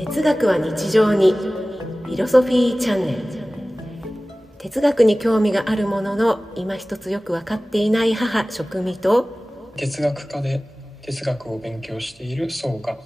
哲学は日常に。フィロソフィーチャンネル。哲学に興味があるものの今一つよく分かっていない母職味と。哲学科で哲学を勉強している層が。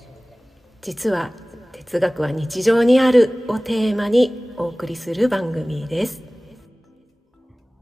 実は哲学は日常にあるをテーマにお送りする番組です。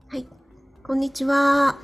はいこんにちは。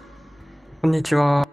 こんにちは。は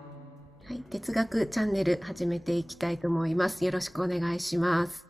い哲学チャンネル始めていきたいと思います。よろしくお願いします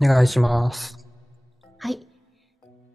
お願いしますはい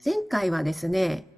前回はですね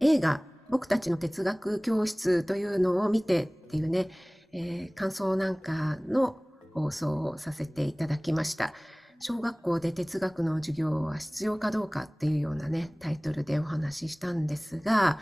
映画僕たちの哲学教室というのを見てっていうね、えー、感想なんかの放送をさせていただきました。小学校で哲学の授業は必要かどうかっていうようなね、タイトルでお話ししたんですが、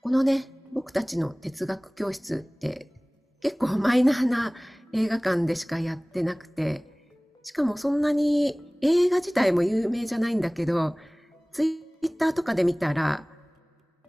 このね、僕たちの哲学教室って結構マイナーな映画館でしかやってなくて、しかもそんなに映画自体も有名じゃないんだけど、ツイッターとかで見たら、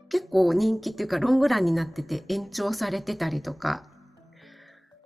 結構人気っていうかロングランになってて延長されてたりとか、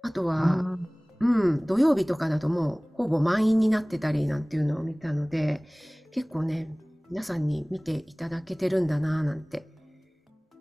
あとは、うん、土曜日とかだともうほぼ満員になってたりなんていうのを見たので、結構ね、皆さんに見ていただけてるんだなぁなんて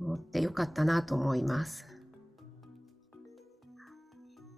思ってよかったなと思います。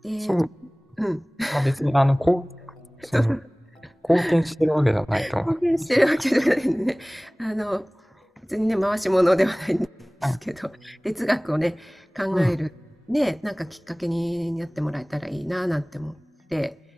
で、そう。うん。まあ別にあの、こう、その貢献してるわけじゃないと思う。貢献してるわけじゃないね。あの、別にね回し物ではないんですけど、哲学をね考える、うん、ねなんかきっかけになってもらえたらいいななんて思って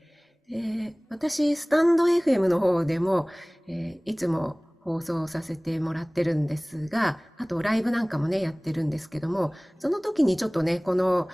で私スタンド FM の方でも、えー、いつも放送させてもらってるんですがあとライブなんかもねやってるんですけどもその時にちょっとねこの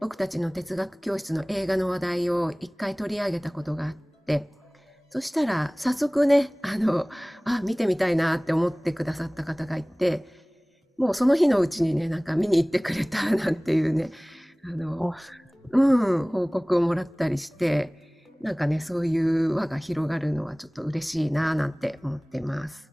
僕たちの哲学教室の映画の話題を一回取り上げたことがあってそしたら早速ね、あの、あ、見てみたいなって思ってくださった方がいて、もうその日のうちにね、なんか見に行ってくれたなんていうね、あの、うん、報告をもらったりして、なんかね、そういう輪が広がるのはちょっと嬉しいななんて思ってます。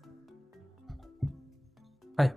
はい。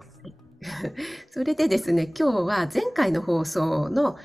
それでですね、今日は前回の放送の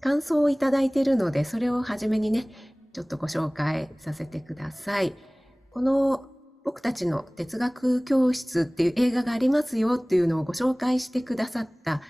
感想をいただいているので、それをはじめにね、ちょっとご紹介させてください。この僕たちの哲学教室っていう映画がありますよっていうのをご紹介してくださった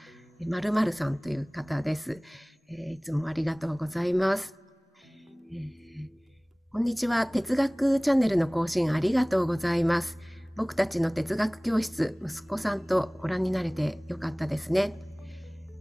まるまるさんという方です、え、いつもありがとうございます、え、こんにちは。哲学チャンネルの更新ありがとうございます。僕たちの哲学教室、息子さんとご覧になれてよかったですね。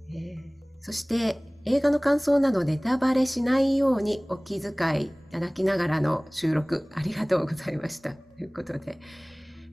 えー、そして映画の感想などネタバレしないようにお気遣いいただきながらの収録ありがとうございました。ということで、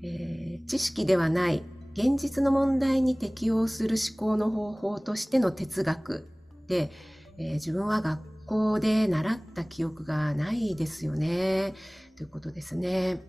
えー、知識ではない現実の問題に適応する思考の方法としての哲学で、えー、自分は学校で習った記憶がないですよね。ということですね。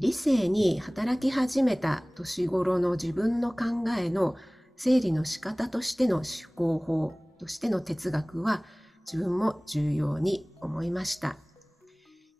理性に働き始めた年頃の自分の考えの整理の仕方としての思考法としての哲学は自分も重要に思いました。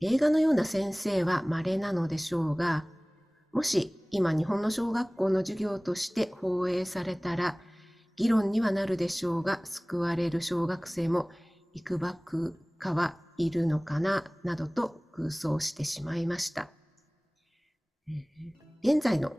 映画のような先生は稀なのでしょうが、もし今日本の小学校の授業として放映されたら、議論にはなるでしょうが、救われる小学生もいくばくかはいるのかな、などと空想してしまいました。現在の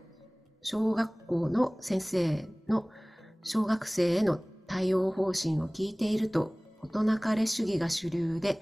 小学校の先生の小学生への対応方針を聞いていると事なかれ主義が主流で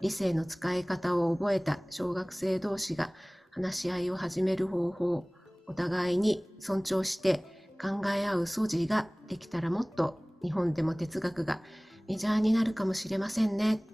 理性の使い方を覚えた小学生同士が話し合いを始める方法お互いに尊重して考え合う素地ができたらもっと日本でも哲学がメジャーになるかもしれませんね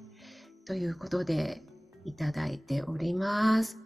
ということでいただいております。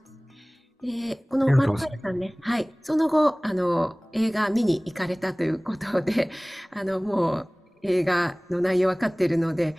でこのマルカルさんね、はい、その後あの映画見に行かれたということであのもう映画の内容分かっているので、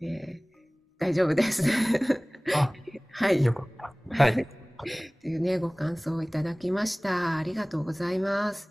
えー、大丈夫です。はい。よかった。はい。というね、ご感想をいただきました。ありがとうございます。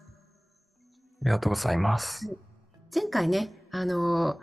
ありがとうございます。前回ね、あの、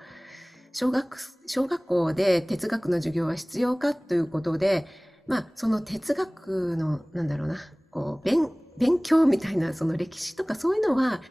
小学、小学校で哲学の授業は必要かということで、まあ、その哲学の、なんだろうな、こう、勉、勉強みたいな、その歴史とかそういうのは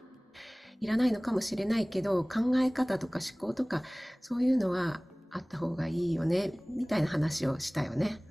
いらないのかもしれないけど考え方とか思考とかそういうのはあった方がいいよねみたいな話をしたよね。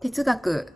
哲学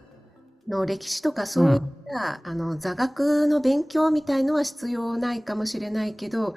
の歴史とかそういった、あの座学の勉強みたいのは必要ないかもしれないけど、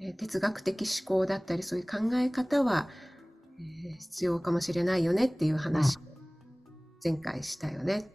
え哲学的思考だったりそういう考え方は、え必要かもしれないよねっていう話を前回したよね。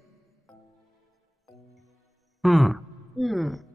うん。うん。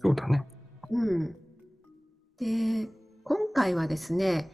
そうだね。うん。で、今回はですね、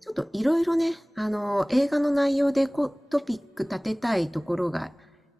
ちょっといろいろね、あの、映画の内容でこトピック立てたいところが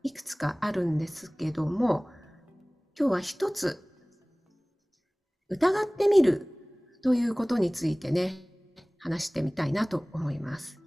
いくつかあるんですけども、今日は一つ、疑ってみるということについてね、話してみたいなと思います。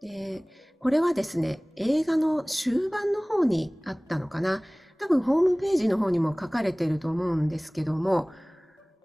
でこれはですね、映画の終盤の方にあったのかな。多分ホームページの方にも書かれてると思うんですけども、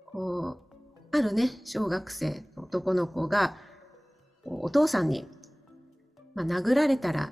こう、あるね、小学生の男の子が、お父さんに、まあ、殴られたら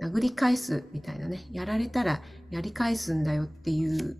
殴り返すみたいなね、やられたらやり返すんだよっていう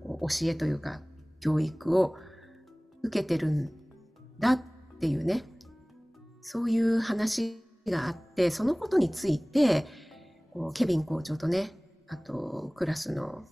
教えというか教育を受けてるんだっていうね、そういう話があって、そのことについてこう、ケビン校長とね、あとクラスの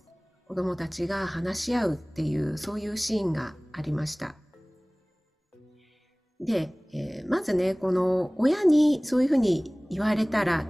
子供たちが話し合うっていうそういうシーンがありました。で、えー、まずねこの親にそういうふうに言われたら、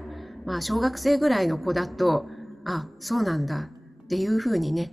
まあ、小学生ぐらいの子だとあそうなんだっていうふうにね、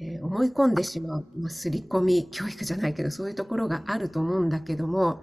えー、思い込んでしまう、まあ、刷り込み教育じゃないけどそういうところがあると思うんだけども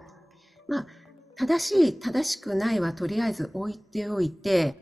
まあ正しい正しくないはとりあえず置いておいて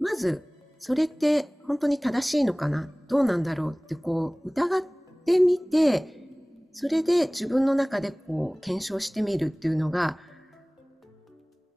まずそれって本当に正しいのかな？どうなんだろうってこう疑ってみて、それで自分の中でこう検証してみるっていうのが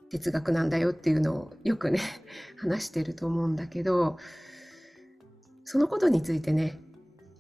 哲学なんだよっていうのをよくね 話してると思うんだけど、そのことについてね、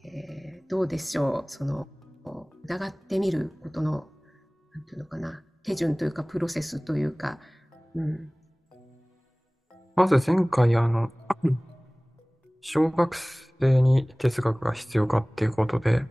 えー、どうでしょう？その疑ってみることの、なんていうのかな、手順というかプロセスというか、うん、まず前回、あの、小学生に哲学が必要かっていうことで、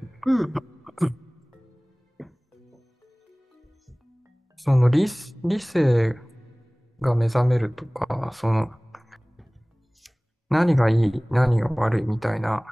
その理、理性が目覚めるとか、その、何がいい、何が悪いみたいな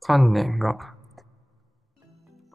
観念が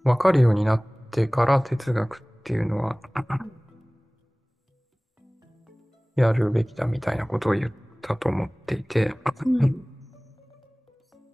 分かるようになってから哲学っていうのはやるべきだみたいなことを言ったと思っていて、うん、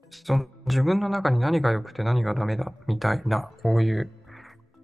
その自分の中に何が良くて何がダメだみたいな、こういう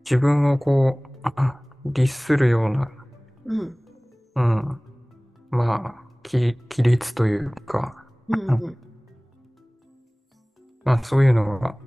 自分をこう、律するような、うん、うん、まあ、規律というか、うんうん、まあそういうのが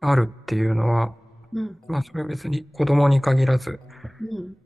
あるっていうのは、うん、まあそれは別に子供に限らず、うん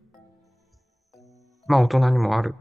まあ大人にもある。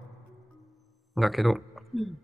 んだけど、うん、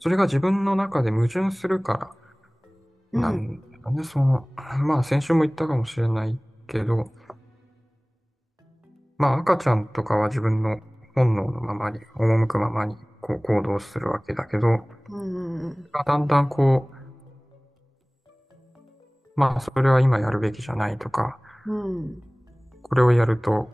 それが自分の中で矛盾するからなんだね、うん、その、まあ先週も言ったかもしれないけど、まあ赤ちゃんとかは自分の本能のままに、赴くままにこう行動するわけだけど、うんだんだんこう、まあそれは今やるべきじゃないとか、うん、これをやると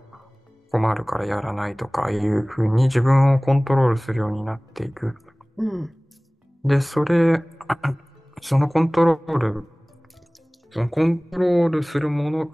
困るからやらないとかいうふうに自分をコントロールするようになっていく。うん、で、それ、そのコントロール、そのコントロールするもの、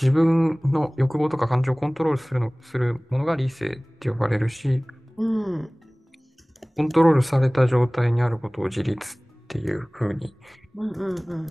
自分の欲望とか感情をコントロールするのするものが理性って呼ばれるし、うん、コントロールされた状態にあることを自立っていうふうに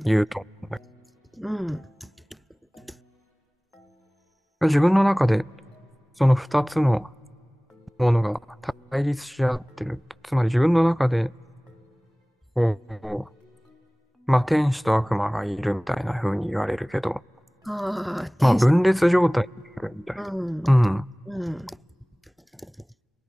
言うと思うんだけど、うん、自分の中でその2つのものが対立し合ってる。つまり自分の中で、こう、まあ天使と悪魔がいるみたいな風に言われるけど、あまあ分裂状態になるみたいな。うん。うん。うん。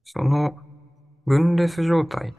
その分裂状態。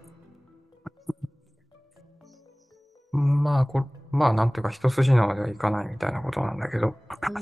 まあこ、まあなんていうか一筋縄ではいかないみたいなことなんだけど、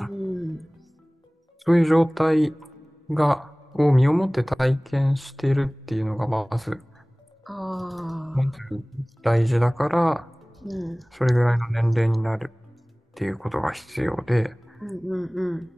うん、そういう状態が、を身をもって体験しているっていうのがまず、あまず大事だから、うん、それぐらいの年齢になるっていうことが必要で、うんうんうん。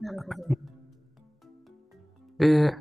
なるほど。で、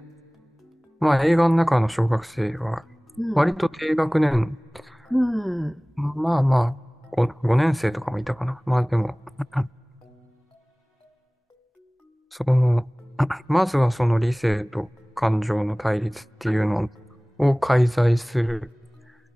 まあ映画の中の小学生はうん。割と低学年、うん。まあまあ 5, 5年生とかもいたかな。まあでも、その、まずはその理性と感情の対立っていうのを介在する、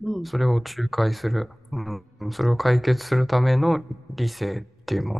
うん。それを仲介する、うん、それを解決するための理性っていうも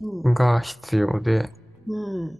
うん。のが必要で、うん。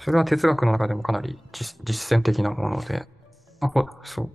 それは哲学の中でもかなり実実践的なもので、あ、ほそう。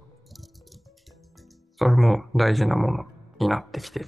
それも大事なものになってきて、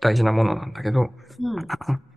大事なものなんだけど、うん。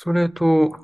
それと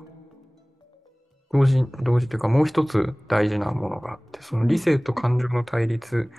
同時、同時というかもう一つ大事なものがあって、その理性と感情の対立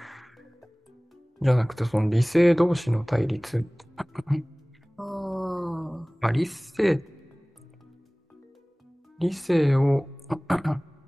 じゃなくて、その理性同士の対立。ああ。まあ、理性、理性を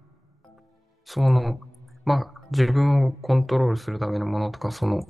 その、まあ、自分をコントロールするためのものとか、その、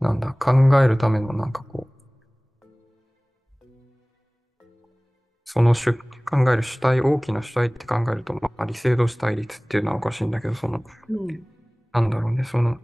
なんだ、考えるためのなんかこその主、考える主体、大きな主体って考えると、まあ、理性同士対立っていうのはおかしいんだけど、その、うん。なんだろうね、その、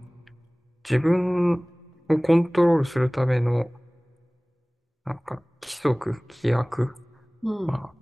自分をコントロールするための、なんか、規則、規約、うん。まあ、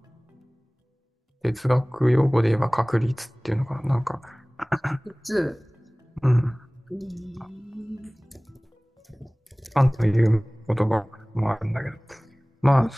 哲学用語で言えば確率っていうのが、なんか、普通。うん、うん。ファンという言葉もあるんだけど、まあ、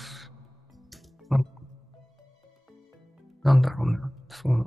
なんだろうね、その、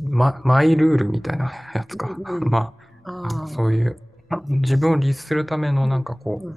ま、マイルールみたいな やつか。うんうんまあ。そういう、自分を律するためのなんかこう、うん。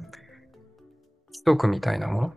規則みたいなもの？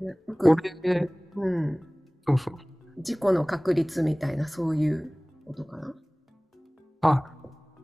よこく、れで、うん。そうそう。自己の確率みたいな、そういうことかな？あ、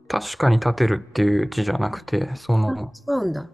確かに立てるっていう字じゃなくて、そあ、の、違うんだ。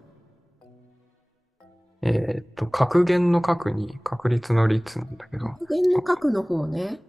えーっと、格言の格に確率の率なんだけど、格言の角の方ね。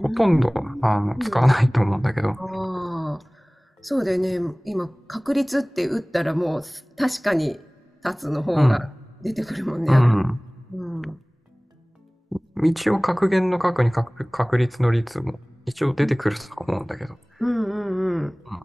ほとんど、あの、使わないと思うんだけど、ああ、そうだよね。今、確率って打ったらもう確かに立つの方が出てくるもんね。うん。うん。一応格言の格に確確率の率も一応出てくると思うんだけど、うんうんうん。あ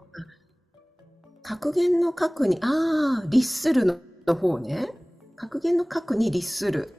格言の角に、ああ、律するのの方ね。格言の角に律する。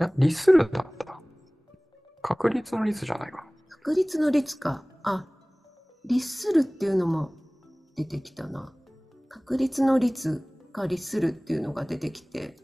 いや、律するだった？確率の率じゃないか確率の率か。あ、律するっていうのも出てきたな。確率の率か律するっていうのが出てきて。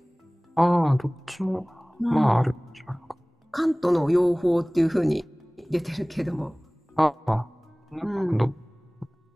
な。ああ、どっちも、うんまあ、あるんじゃないか。カントの用法っていうふうに出てるけども。ああ、なんかど、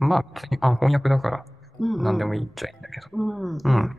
まあ、別にあ翻訳だからうんうん何でもいいっちゃいいんだけど。うん。うん。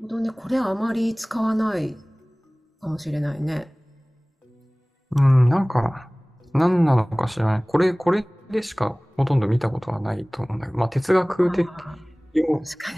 ほどね。これあまり使わないかもしれないね。うん、なんか、何なのか知らない。これ、これでしかほとんど見たことはないと思うんだけど、まあ、哲学的あ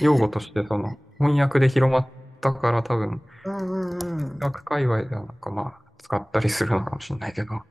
用語として、その、翻訳で広まったから多分、うんうんうん哲。学界隈ではなんかまあ、使ったりするのかもしれないけど。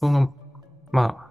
その、ま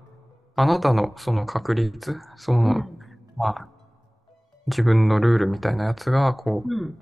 あ、あなたのその確率、その、うんまあ、自分のルールみたいなやつが、こう、うん。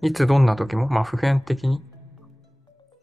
いつどんな時も、まあ、普遍的に、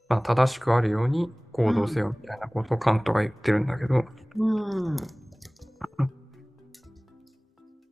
まあ、正しくあるように行動せよみたいなことをカントが言ってるんだけど、うん。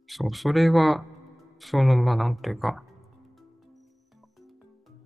そう、それは、その、まあ、なんていうか、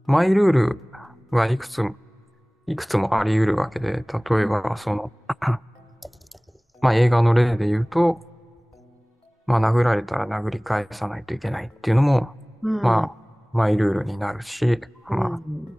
マイルールはいくつも、いくつもあり得るわけで、例えば、その、まあ、映画の例で言うと、まあ、殴られたら殴り返さないといけないっていうのも、うん。まあ、マイルールになるし、まあ、うん。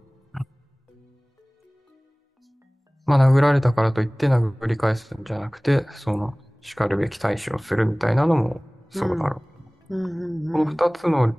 まあ、殴られたからといって殴り返すんじゃなくて、その、叱るべき対処をするみたいなのもそうだろう。ん。うんう。うん。この二つの、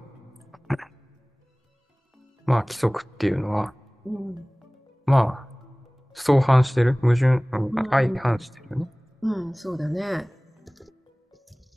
まあ、規則っていうのは、うん。まあ、相反してる、矛盾、相反してるよね。うん、そうだね。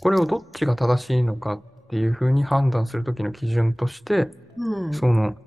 これをどっちが正しいのかっていうふうに判断するときの基準として、うんその、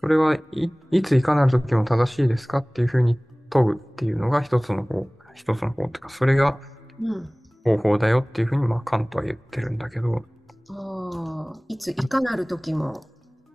それはい、いついかなるときも正しいですかっていうふうに問うっていうのが一つの方、一つの方っていうか、それがうん方法だよっていうふうに、まあ、カントは言ってるんだけど、ああ、いついかなる時も。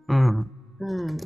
うん。うん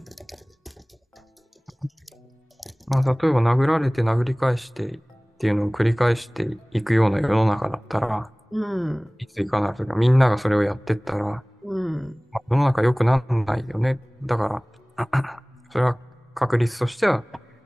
まあ、例えば殴られて殴り返してっていうのを繰り返していくような世の中だったら、うん。いついかなるとか、みんながそれをやってったら、うん。まあ世の中良くなんないよね。だから、それは確率としては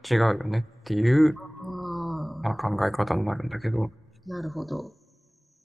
違うよねっていう、あまあ、考え方になるんだけど、あ、なるほど。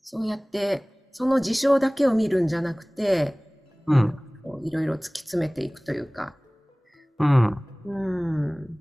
そうやって、その事象だけを見るんじゃなくて、うん、いろいろ突き詰めていくというか。うん。うん。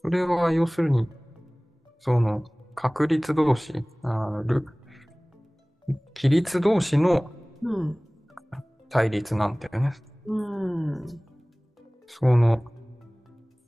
それは要するに、その、確率同士、ある、規律同士のうん。対立なんだよね。うん。その、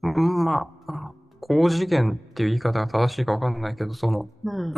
うんまあ、高次元っていう言い方が正しいかわかんないけど、その、うん。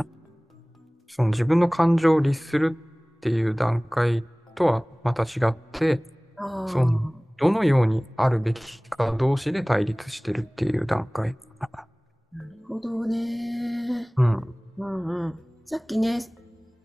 その自分の感情を律するっていう段階とはまた違って。そのどのようにあるべきか同士で対立してるっていう段階。ほどね。うん。うんうん。さっきね、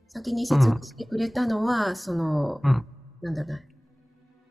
先に説明してくれたのは、その、うんなんだろうな、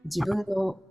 自分の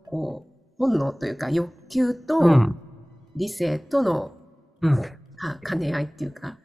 こう本能というか欲求とうん。理性とのうん。か兼ね合いっていうか、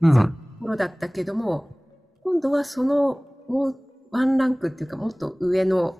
うん。ところだったけども、今度はそのもうワンランクっていうか、もっと上の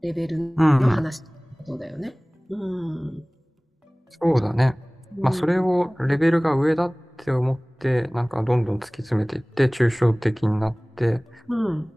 レベルの話ってことだよね。うん。そうだね。まあ、うんそれをレベルが上だって思って、なんかどんどん突き詰めていって、抽象的になって、うん。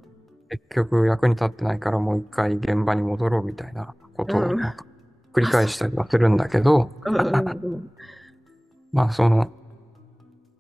結局役に立ってないからもう一回現場に戻ろうみたいなことをうん。なんか繰り返したりはするんだけど、まあその、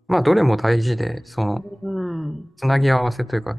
まあどれも大事で、その、うん。つなぎ合わせというか、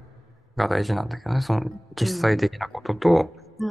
が大事なんだけどね、その実際的なことと、う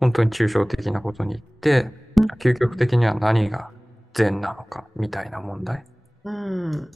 本当に抽象的なことに行って、究極的には何が善なのかみたいな問題？うん。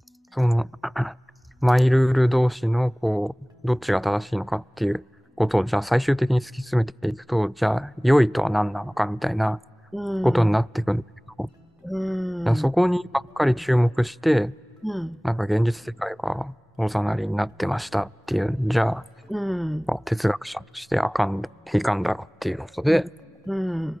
その、マイルール同士の、こう、どっちが正しいのかっていうことを、じゃあ最終的に突き詰めていくと、じゃあ良いとは何なのかみたいなうん。ことになっていくんだけど、うん。そこにばっかり注目して、うん。なんか現実世界はおざなりになってましたっていう、じゃあ、うん。まあ哲学者としてあかんだ、いかんだろうっていうことでうん。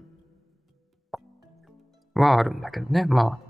はあるんだけどね。まあ。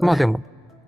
まあでも、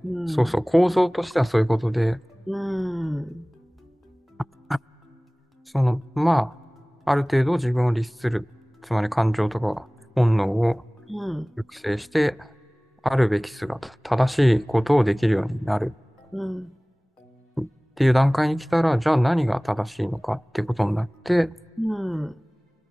うん、そうそう、構造としてはそういうことで、うん。その、まあ、ある程度自分を律する、つまり感情とか本能をうん。抑制して、あるべき姿、正しいことをできるようになるうん。っていう段階に来たら、じゃあ何が正しいのかってことになって、うん。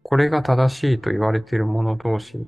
これが正しいと言われているもの同士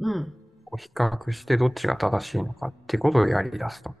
うん。を比較してどっちが正しいのかっていうことをやり出すと。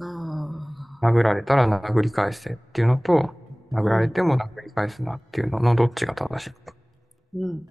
あ殴られたら殴り返せっていうのと、殴られても殴り返すなっていうののどっちが正しいのか。あ。うん。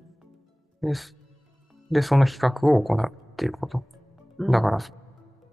です。で、その比較を行うっていうこと。うんだから、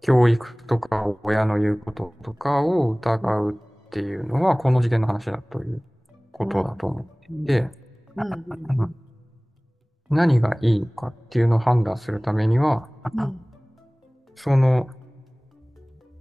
教育とか親の言うこととかを疑うっていうのは、この次元の話だということだと思っていて、うん。うん 何がいいのかっていうのを判断するためには、うん。その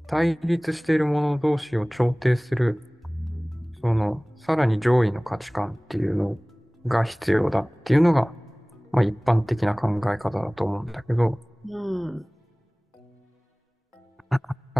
対立している者同士を調停する、そのさらに上位の価値観っていうのが必要だっていうのが、まあ一般的な考え方だと思うんだけど、うん。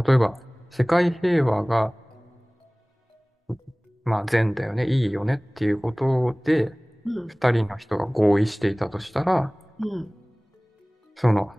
例えば世界平和が、まあ善だよね、いいよねっていうことで、うん。二人の人が合意していたとしたら、うん。その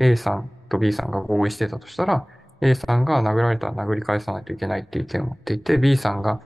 A さんと B さんが合意してたとしたら、A さんが殴られたら殴り返さないといけないっていう意見を持っていて、B さんが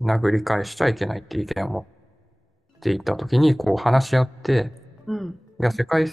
殴り返しちゃいけないっていう意見を持っていたときに、こう話し合って、うん。いや、世界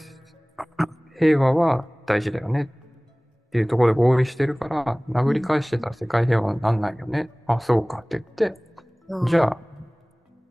平和は大事だよねっていうところで合意してるから、殴り返してたら世界平和になんないよね。あ、そうかって言って、じゃあ、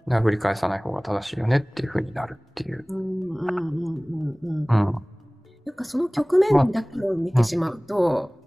殴り返さない方が正しいよねっていうふうになるっていう。うん。うん。うん。うん。うん。うん。なんかその局面だけを見てしまうと、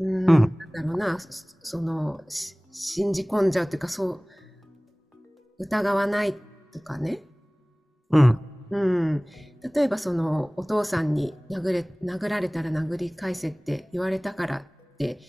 うん、なんだろうな、そその、し信じ込んじゃうというか、そう、疑わないとかね。うん。うん。例えばその、お父さんに殴れ、殴られたら殴り返せって言われたからって、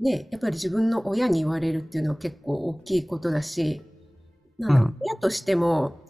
ね、やっぱり自分の親に言われるっていうのは結構大きいことだし、なんだうん親としても、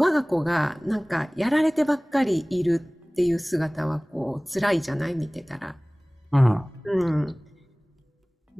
我が子がなんかやられてばっかりいるっていう姿はこう辛いじゃない？見てたら。うん。うん。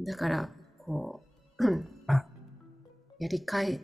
だから、こう、うんあやり返、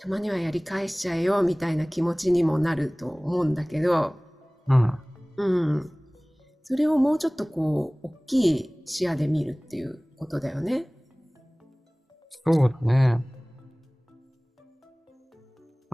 たまにはやり返しちゃえよみたいな気持ちにもなると思うんだけど、うん。うん。それをもうちょっとこう、大きい視野で見るっていうことだよね。そうだね。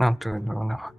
なんていうんだろうな。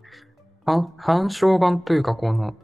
反、証版というか、この、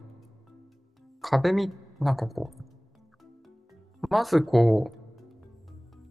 壁み、なんかこう、まずこう、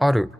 ある、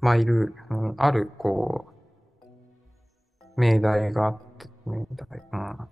マイル、うん、ある、こう、命題があって、命題、うん。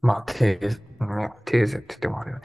まあ、テーゼ、うんテーゼって言ってもあるよね。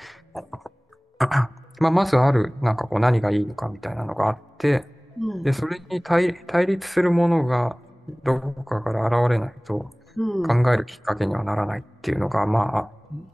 まあ、まずある、なんかこう、何がいいのかみたいなのがあって、うん。で、それに対、対立するものがどこかから現れないとうん。考えるきっかけにはならないっていうのが、まああっ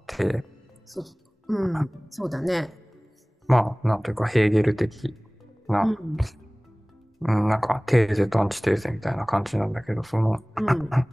て、そう、うん。そうだね。まあ、なんというか、ヘーゲル的な、うん。うん、なんか、テーゼとアンチテーゼみたいな感じなんだけど、その、うん。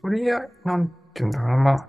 とりあえず、なんていうんだろうな、まあ、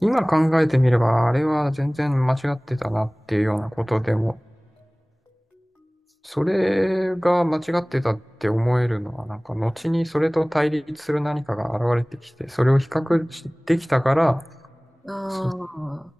今考えてみれば、あれは全然間違ってたなっていうようなことでも、それが間違ってたって思えるのは、なんか、後にそれと対立する何かが現れてきて、それを比較できたから。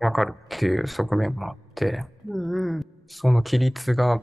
わかるっていう側面もあって、うんうん。その規律が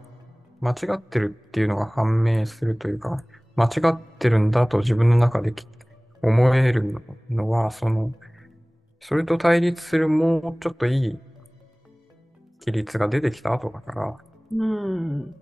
間違ってるっていうのが判明するというか、間違ってるんだと自分の中でき思えるのは、その、それと対立するもうちょっといい規律が出てきた後だから、うん。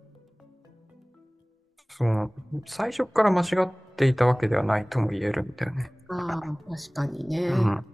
その、最初から間違っていたわけではないとも言えるんだよね。ああ、確かにね。うん。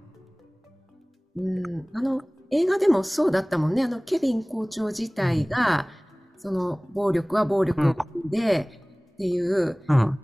うん。あの、映画でもそうだったもんね。あの、ケビン校長自体が、その、暴力は暴力を生んで、っていう、うん。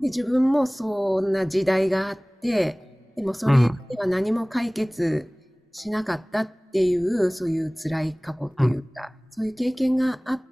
で、自分もそんな時代があって、でもそれでは何も解決しなかったっていう、そういう辛い過去というか、そういう経験があっ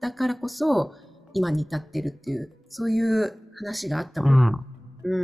たからこそ、今に至ってるっていう、そういう話があったうもん。ん。う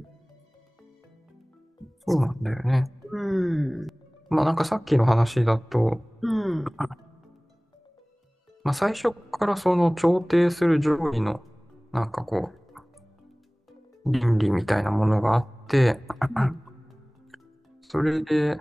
ん。そうなんだよね。うん。まあなんかさっきの話だと、うん。まあ、最初からその調停する上位のなんかこう倫理みたいなものがあって、それで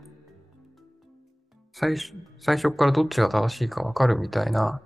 最初最初からどっちが正しいか分かるみたいな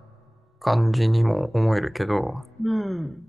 感じにも思えるけど、うん。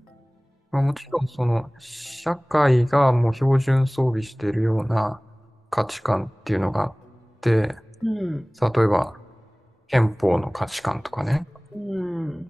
まあ、もちろんその社会がもう標準装備しているような価値観っていうのがあって、うん。例えば憲法の価値観とかね、うん。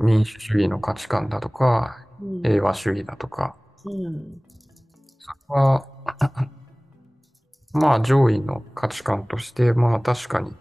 民主主義の価値観だとか、うん。平和主義だとかうん。は、まあ上位の価値観として、まあ確かに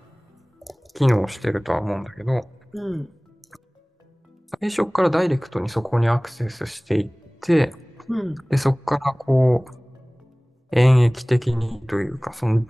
機能してるとは思うんだけど、うん。最初からダイレクトにそこにアクセスしていって、うん。で、そこからこう、演疫的にというか、その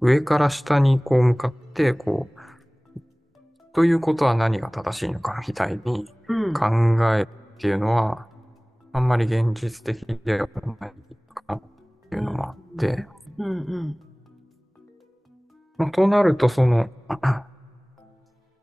上から下にこう向かって、こう、ということは何が正しいのかみたいにうん。考えるっていうのは、あんまり現実的ではないかなっていうのもあって、うん。うん。まあ、となると、その、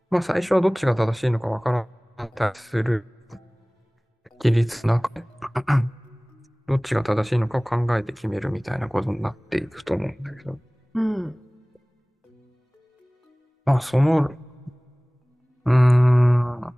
まあ、最初はどっちが正しいのかわからない対する規律の中で、どっちが正しいのかを考えて決めるみたいなことになっていくと思うんだけど、うん。まあ、その、うーん、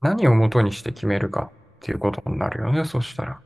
何を元にして決めるかっていうことになるよね、そしたら。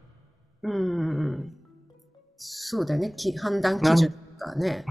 うん。そうだよね。き判断基準がね。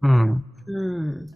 うん。うん。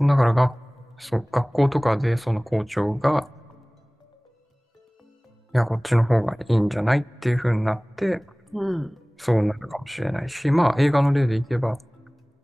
だからが、そう、学校とかでその校長が、いや、こっちの方がいいんじゃないっていう風になって、うん。そうなるかもしれないし、まあ映画の例でいけば、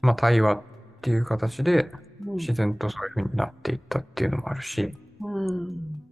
まあ対話っていう形でうん。自然とそういう風になっていったっていうのもあるし、うん。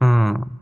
うん。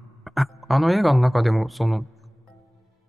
あの映画の中でも、その、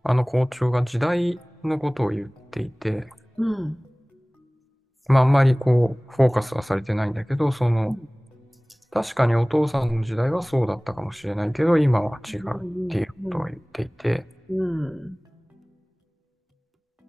あの校長が時代のことを言っていて、うん。まあ、あんまりこう、フォーカスはされてないんだけど、その、確かにお父さんの時代はそうだったかもしれないけど、今は違うっていうことを言っていて、うん。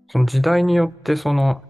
その時代によってその、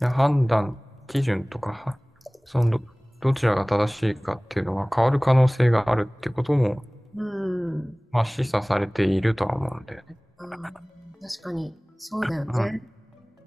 判断基準とか、はそのど、どちらが正しいかっていうのが変わる可能性があるってことも、うん。まあ、示唆されているとは思うんだよね。あー確かに、そうだよね。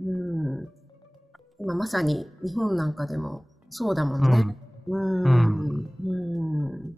うん。今まさに日本なんかでもそうだもんね。うん。うん。うん。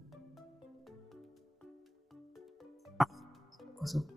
そっかそっか。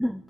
う ん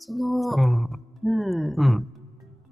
その、うん。うん。うん。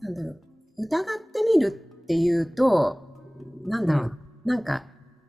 なんだろう、疑ってみるっていうと、なんだろう、なんか、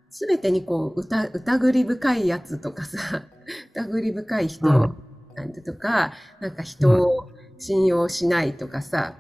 すべてにこう、疑疑り深いやつとかさ、疑り深い人うん。なんてとか、なんか人を信用しないとかさ、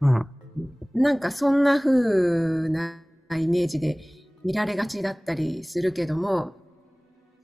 うん。なんかそんな風なイメージで見られがちだったりするけども、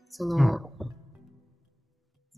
その、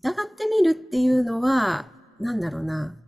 疑ってみるっていうのは、なんだろうな、こ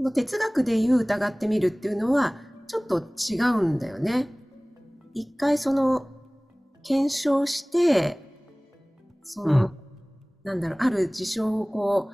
の哲学で言う疑ってみるっていうのは、ちょっと違うんだよね。一回その、検証して、その、うんなんだろう、ある事象をこ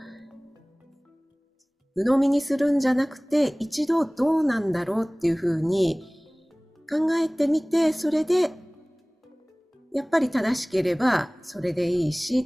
う、鵜呑みにするんじゃなくて、一度どうなんだろうっていうふうに考えてみて、それで、やっぱり正しければそれでいいし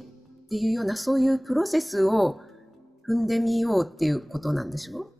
っていうような、そういうプロセスを踏んでみようっていうことなんでしょ？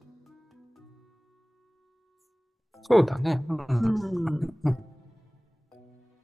そうだね。う。うんん。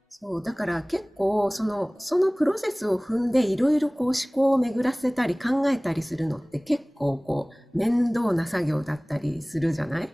そう、だから結構、その、そのプロセスを踏んでいろいろこう思考を巡らせたり考えたりするのって結構こう面倒な作業だったりするじゃない？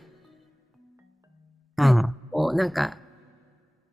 うん。こうなんか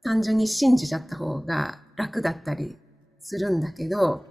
単純に信じちゃった方が楽だったりするんだけど、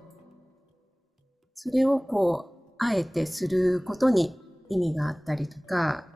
それをこう、あえてすることに意味があったりとか、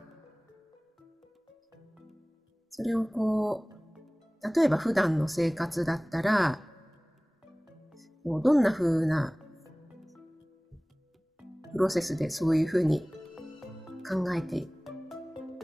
それをこう、例えば普段の生活だったら、こうどんな風なプロセスでそういう風に考えてい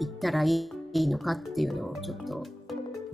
ったらいいのかっていうのをちょっと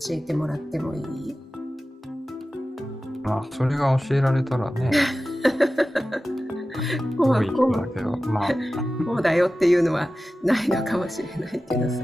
教えてもらってもいい？まあ、それが教えられたらね、すこうこだけど、まあ、う こうだよっていうのはないのかもしれないけどさ。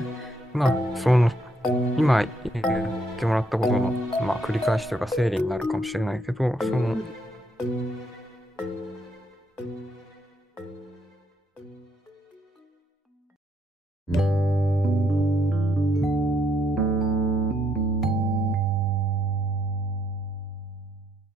まあ、その、今言ってもらったことの、まあ、繰り返しというか整理になるかもしれないけど、その、